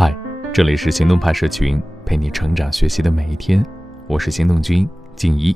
嗨，这里是行动派社群，陪你成长学习的每一天。我是行动君静一，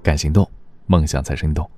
敢行动，梦想才生动。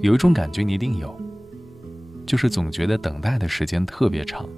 有一种感觉你一定有，就是总觉得等待的时间特别长，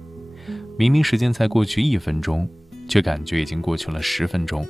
明明时间才过去一分钟，却感觉已经过去了十分钟。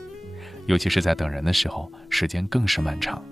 尤其是在等人的时候，时间更是漫长。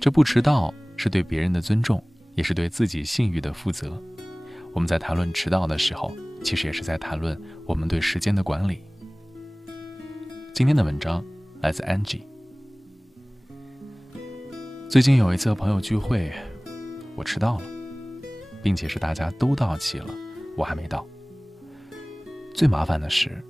这不迟到是对别人的尊重，也是对自己信誉的负责。我们在谈论迟到的时候，其实也是在谈论我们对时间的管理。今天的文章来自 Angie。最近有一次朋友聚会，我迟到了，并且是大家都到齐了，我还没到。最麻烦的是，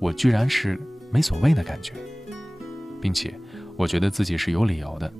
我居然是没所谓的感觉，并且我觉得自己是有理由的，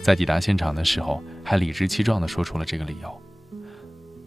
在抵达现场的时候还理直气壮地说出了这个理由。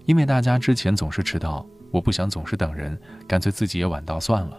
因为大家之前总是迟到，我不想总是等人，干脆自己也晚到算了。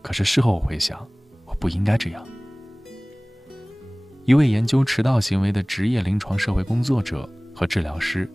可是事后我会想，我不应该这样。一位研究迟到行为的职业临床社会工作者和治疗师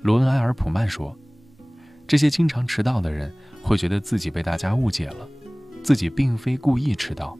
罗恩·埃尔普曼说：“这些经常迟到的人会觉得自己被大家误解了，自己并非故意迟到，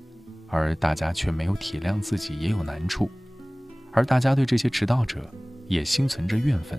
而大家却没有体谅自己也有难处，而大家对这些迟到者也心存着怨愤。”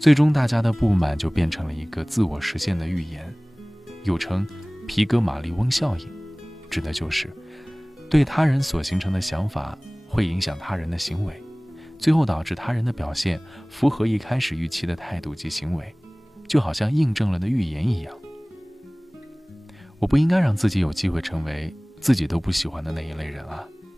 最终，大家的不满就变成了一个自我实现的预言，又称皮格马利翁效应，指的就是对他人所形成的想法会影响他人的行为，最后导致他人的表现符合一开始预期的态度及行为，就好像印证了的预言一样。我不应该让自己有机会成为自己都不喜欢的那一类人啊！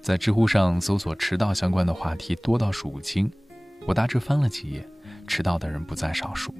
在知乎上搜索迟到相关的话题多到数不清，我大致翻了几页。迟到的人不在少数，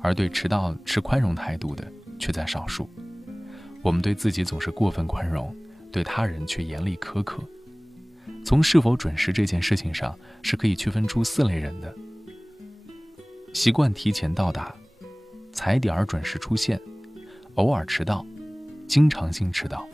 而对迟到持宽容态度的却在少数。我们对自己总是过分宽容，对他人却严厉苛刻。从是否准时这件事情上，是可以区分出四类人的：习惯提前到达、踩点儿准时出现、偶尔迟到、经常性迟到。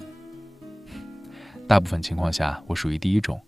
大部分情况下，我属于第一种，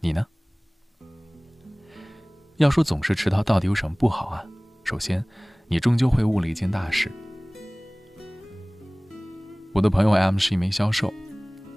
你呢？要说总是迟到到底有什么不好啊？首先，你终究会误了一件大事。我的朋友 M 是一名销售，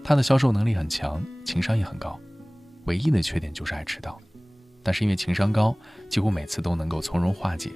他的销售能力很强，情商也很高，唯一的缺点就是爱迟到。但是因为情商高，几乎每次都能够从容化解。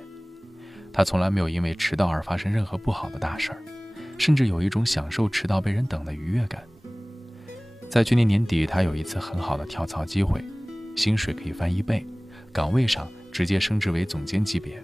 他从来没有因为迟到而发生任何不好的大事儿，甚至有一种享受迟到被人等的愉悦感。在去年年底，他有一次很好的跳槽机会，薪水可以翻一倍。岗位上直接升职为总监级别。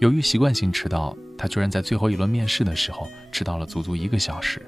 由于习惯性迟到，他居然在最后一轮面试的时候迟到了足足一个小时。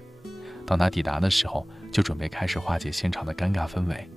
当他抵达的时候，就准备开始化解现场的尴尬氛围。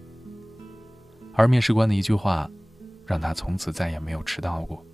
而面试官的一句话，让他从此再也没有迟到过。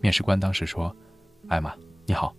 面试官当时说：“艾玛，你好，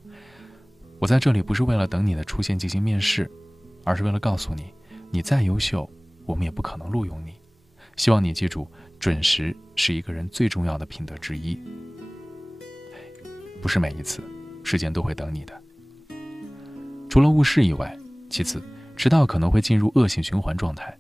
我在这里不是为了等你的出现进行面试，而是为了告诉你，你再优秀，我们也不可能录用你。希望你记住。”准时是一个人最重要的品德之一。不是每一次，时间都会等你的。除了误事以外，其次，迟到可能会进入恶性循环状态。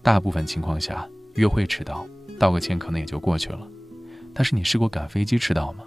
大部分情况下，约会迟到，道个歉可能也就过去了。但是你试过赶飞机迟到吗？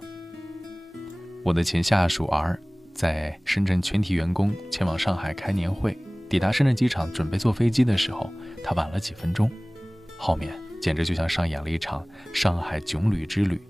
我的前下属 R 在深圳全体员工前往上海开年会，抵达深圳机场准备坐飞机的时候，他晚了几分钟，后面。简直就像上演了一场上海囧旅之旅。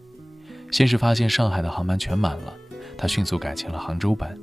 先是发现上海的航班全满了，他迅速改签了杭州班，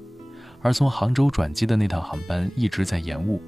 而从杭州转机的那趟航班一直在延误，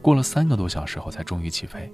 过了三个多小时后才终于起飞。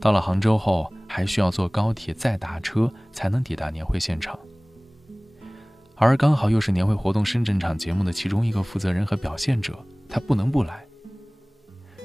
到了杭州后，还需要坐高铁再打车才能抵达年会现场。而刚好又是年会活动深圳场节目的其中一个负责人和表现者，他不能不来。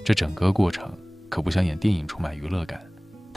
这整个过程可不像演电影，充满娱乐感。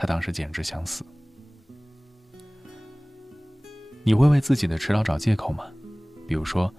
他当时简直想死。你会为自己的迟到找借口吗？比如说，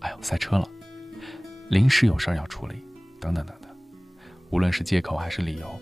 哎呦塞车了，临时有事儿要处理，等等等等。无论是借口还是理由，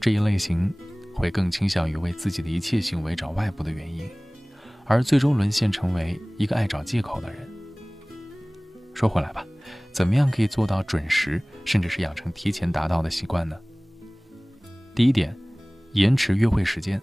这一类型会更倾向于为自己的一切行为找外部的原因，而最终沦陷成为一个爱找借口的人。说回来吧，怎么样可以做到准时，甚至是养成提前达到的习惯呢？第一点。延迟约会时间，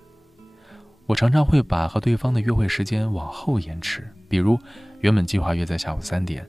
我常常会把和对方的约会时间往后延迟，比如原本计划约在下午三点，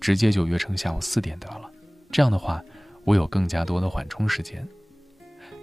直接就约成下午四点得了。这样的话，我有更加多的缓冲时间。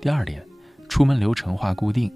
第二点，出门流程化固定。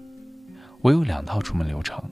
我有两套出门流程，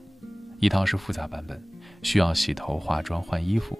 一套是复杂版本，需要洗头、化妆、换衣服；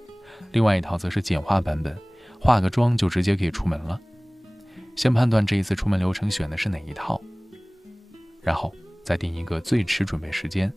另外一套则是简化版本，化个妆就直接可以出门了。先判断这一次出门流程选的是哪一套，然后。再定一个最迟准备时间，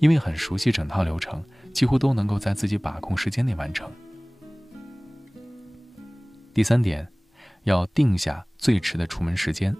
因为很熟悉整套流程，几乎都能够在自己把控时间内完成。第三点，要定下最迟的出门时间。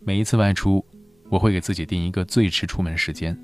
每一次外出，我会给自己定一个最迟出门时间，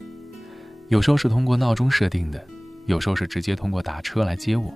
有时候是通过闹钟设定的，有时候是直接通过打车来接我。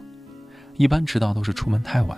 一般迟到都是出门太晚。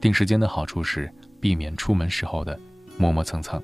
定时间的好处是避免出门时候的磨磨蹭蹭。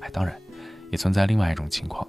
哎，当然。也存在另外一种情况，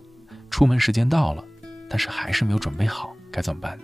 出门时间到了，但是还是没有准备好，该怎么办呢？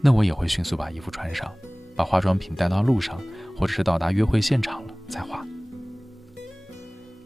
那我也会迅速把衣服穿上，把化妆品带到路上，或者是到达约会现场了再化。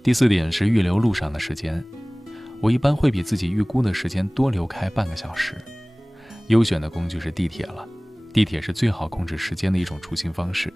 第四点是预留路上的时间，我一般会比自己预估的时间多留开半个小时。优选的工具是地铁了，地铁是最好控制时间的一种出行方式。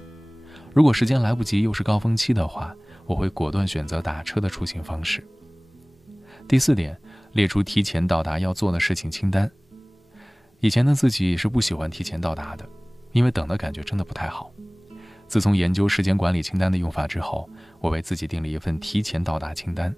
如果时间来不及又是高峰期的话，我会果断选择打车的出行方式。第四点，列出提前到达要做的事情清单。以前的自己是不喜欢提前到达的，因为等的感觉真的不太好。自从研究时间管理清单的用法之后，我为自己定了一份提前到达清单。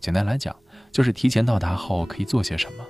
简单来讲，就是提前到达后可以做些什么。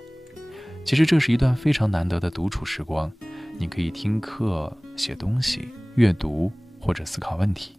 其实这是一段非常难得的独处时光，你可以听课、写东西、阅读或者思考问题。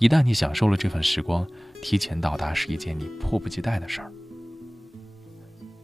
一旦你享受了这份时光，提前到达是一件你迫不及待的事儿。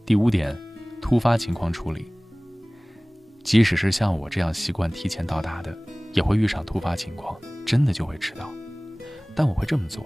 第五点，突发情况处理。即使是像我这样习惯提前到达的，也会遇上突发情况，真的就会迟到。但我会这么做：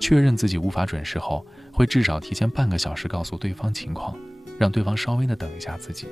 确认自己无法准时后，会至少提前半个小时告诉对方情况，让对方稍微的等一下自己。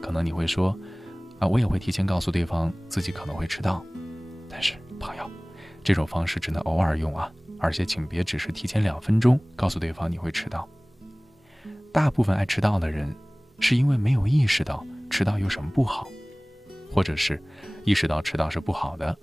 可能你会说，啊，我也会提前告诉对方自己可能会迟到。但是朋友，这种方式只能偶尔用啊，而且请别只是提前两分钟告诉对方你会迟到。大部分爱迟到的人，是因为没有意识到迟到有什么不好，或者是意识到迟到是不好的，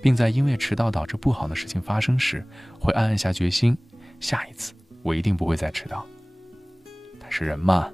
并在因为迟到导致不好的事情发生时，会暗暗下决心：下一次我一定不会再迟到。但是人嘛，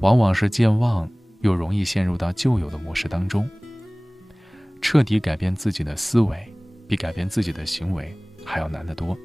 往往是健忘，又容易陷入到旧有的模式当中。彻底改变自己的思维，比改变自己的行为还要难得多。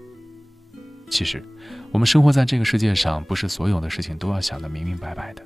其实，我们生活在这个世界上，不是所有的事情都要想得明明白白的。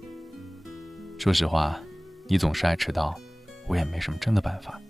说实话，你总是爱迟到，我也没什么真的办法，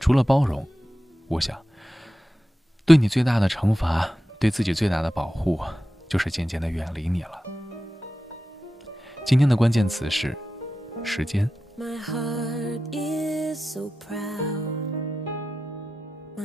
除了包容。我想，对你最大的惩罚，对自己最大的保护，就是渐渐的远离你了。今天的关键词是时间。My heart is so proud.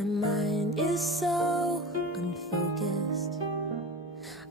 My mind is so unfocused.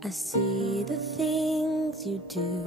I see the things you do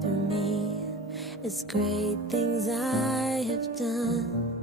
through me as great things I have done.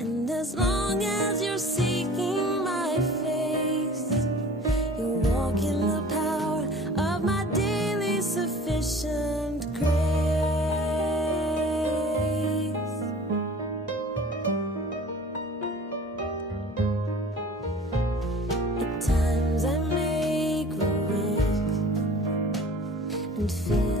feel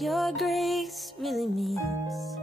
your grace really means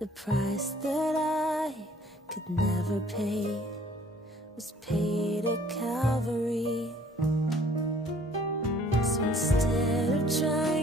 The price that I could never pay Was paid at Calvary. So instead of trying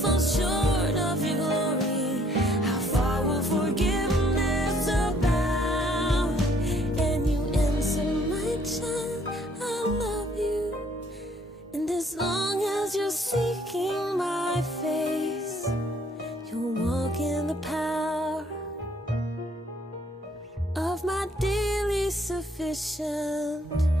conditioned